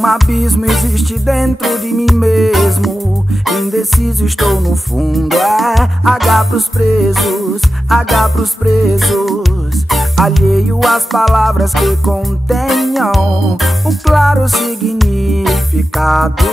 Um abismo existe dentro de mim mesmo. Indeciso estou no fundo. É H pros presos, H pros presos. Alheio às palavras que contenham o claro significado.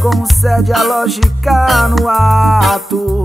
Concede a lógica no ato.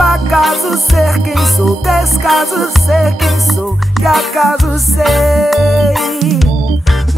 Acaso ser quem sou, descaso ser quem sou, e acaso sei.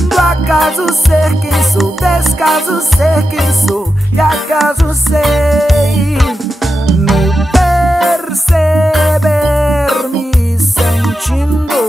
Do acaso ser quem sou, descaso ser quem sou, e acaso sei. No perceber me sentindo,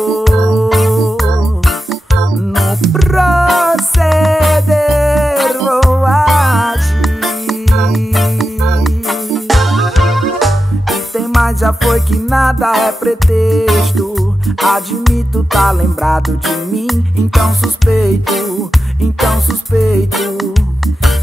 mais, já foi que nada é pretexto. Admito tá lembrado de mim, então suspeito, então suspeito.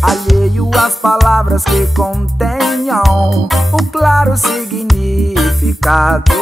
Alheio às palavras que contenham o claro significado.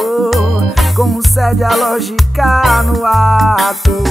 Concede a lógica no ato.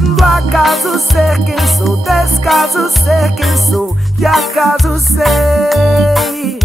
Do acaso ser quem sou, descaso ser quem sou, e acaso sei.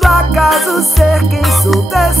Do acaso ser quem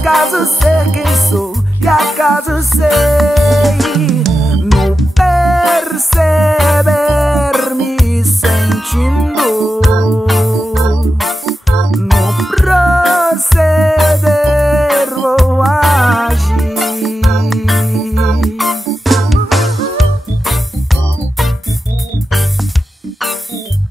descaso ser quem sou, e acaso sei.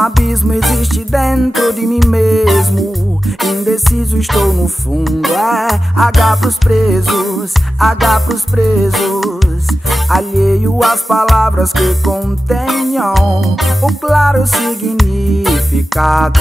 Abismo existe dentro de mim mesmo. Indeciso estou no fundo. É H pros presos, H pros presos. Alheio às palavras que contenham o claro significado.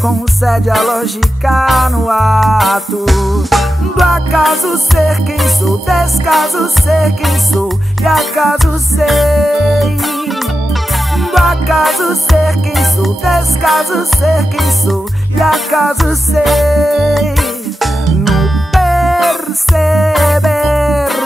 Concede a lógica no ato. Do acaso ser quem sou, descaso ser quem sou, e acaso sei. Acaso ser quem sou, descaso ser quem sou, e acaso sei. No perceber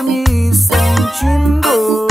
me sentindo,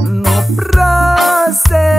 no proceder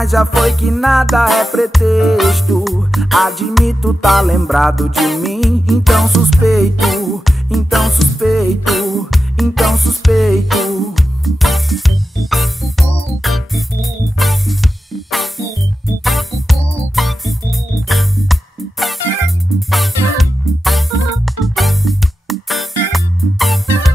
mas já foi que nada é pretexto. Admito, tá lembrado de mim, então suspeito, então suspeito, então suspeito.